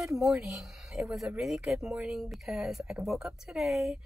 good morning. It was a really good morning because i woke up today.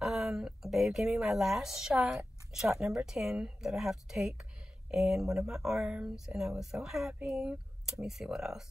Um babe gave me my last shot shot number 10 that i have to take in one of my arms and i was so happy. Let me see what else.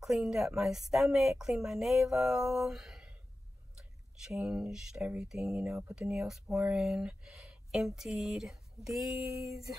Cleaned up my stomach cleaned my navel changed everything you know put the neosporin emptied these.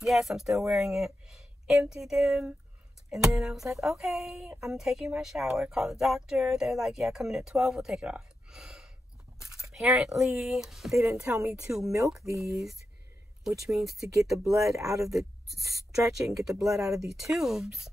Yes i'm still wearing it. Emptied them and then I was like, okay, I'm taking my shower. Call the doctor. They're like, yeah, coming at 12. We'll take it off. Apparently, they didn't tell me to milk these, which means to get the blood out of the, stretch it and get the blood out of the tubes.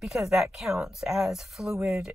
Because that counts as fluid,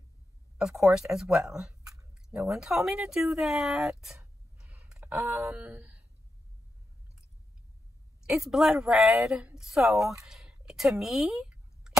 of course, as well. No one told me to do that. Um, it's blood red. So, to me,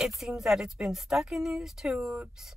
it seems that it's been stuck in these tubes.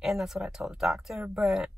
And that's what I told the doctor. But,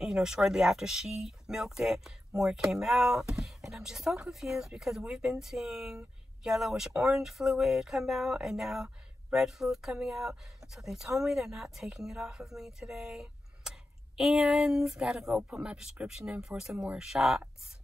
you know, shortly after she milked it, more came out. And I'm just so confused because we've been seeing yellowish orange fluid come out and now red fluid coming out. So they told me they're not taking it off of me today. And gotta go put my prescription in for some more shots.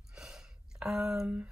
Um,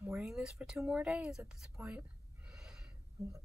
I'm wearing this for two more days at this point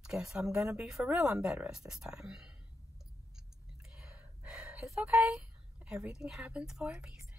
guess I'm gonna be for real on bed rest this time. It's okay. Everything happens for a reason.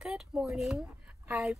Good morning. I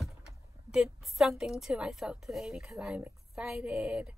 did something to myself today because I'm excited.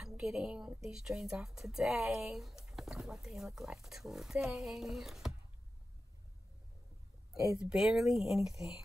I'm getting these drains off today. What they look like today It's barely anything.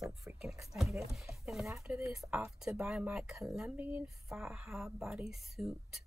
So freaking excited. And then after this, off to buy my Colombian Faja bodysuit,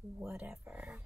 whatever.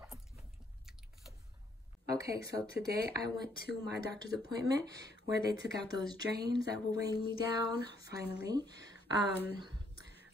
Okay, so today I went to my doctor's appointment where they took out those drains that were weighing me down, finally. Um,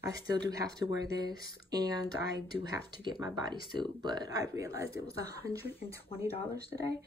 I still do have to wear this and I do have to get my bodysuit, but I realized it was $120 today.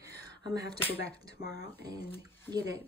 I'm gonna have to go back tomorrow and get it.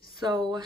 So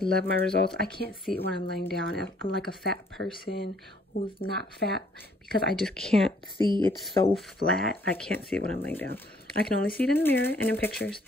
I love my results. I can't see it when I'm laying down. I'm like a fat person who's not fat because I just can't see. It's so flat. I can't see it when I'm laying down. I can only see it in the mirror and in pictures.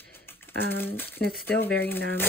Um, and it's still very numb.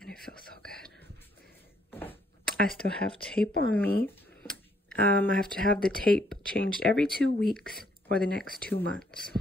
And it feels so good. I still have tape on me. Um, I have to have the tape changed every two weeks for the next two months.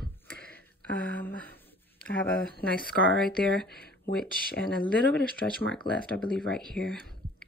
Um, I have a nice scar right there, which, and a little bit of stretch mark left, I believe right here.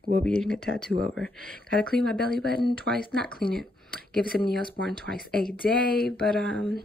We'll be getting a tattoo over. Gotta clean my belly button twice, not clean it, give it some Neosporin twice a day, but um,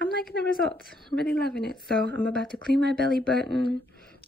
I'm liking the results. I'm really loving it. So I'm about to clean my belly button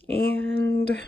and,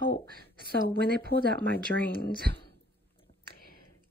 oh, so when they pulled out my drains,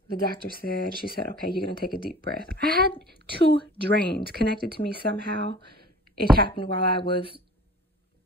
the doctor said, she said, okay, you're going to take a deep breath. I had two drains connected to me somehow. It happened while I was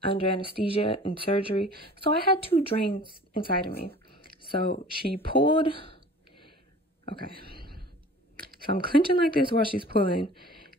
under anesthesia and surgery. So I had two drains inside of me. So she pulled. Okay. So I'm clenching like this while she's pulling.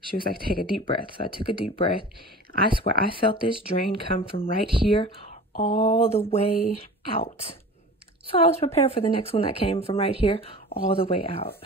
She was like, take a deep breath. So I took a deep breath. I swear I felt this drain come from right here all the way out. So I was prepared for the next one that came from right here all the way out.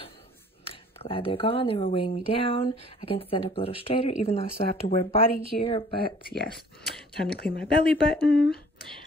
Glad they're gone. They were weighing me down. I can stand up a little straighter, even though I still have to wear body gear. But yes, time to clean my belly button.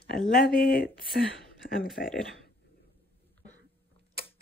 I love it. I'm excited.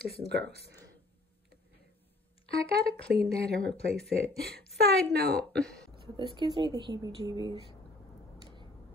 This is gross. I gotta clean that and replace it. Side note. So this gives me the heebie-jeebies.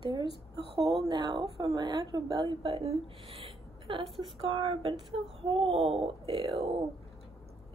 There's a hole now for my actual belly button past the scar, but it's a hole. Ew.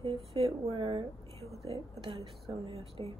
If it were, ew, that, that is so nasty.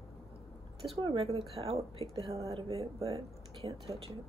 If this were a regular cut, I would pick the hell out of it, but can't touch it.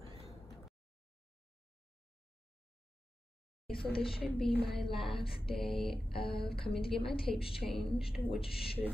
So this should be my last day of coming to get my tapes changed, which should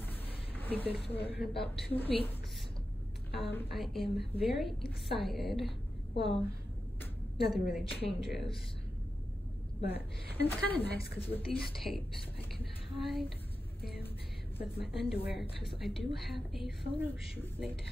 be good for about two weeks. Um, I am very excited. Well, nothing really changes but and it's kind of nice because with these tapes I can hide them with my underwear because I do have a photo shoot later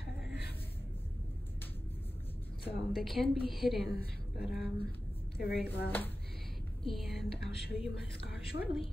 so they can be hidden but um they're very low and I'll show you my scar shortly.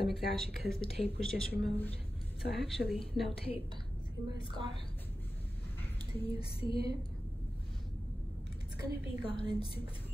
Stomach's ashy because the tape was just removed. So actually, no tape. See my scar? Do you see it? It's gonna be gone in six weeks.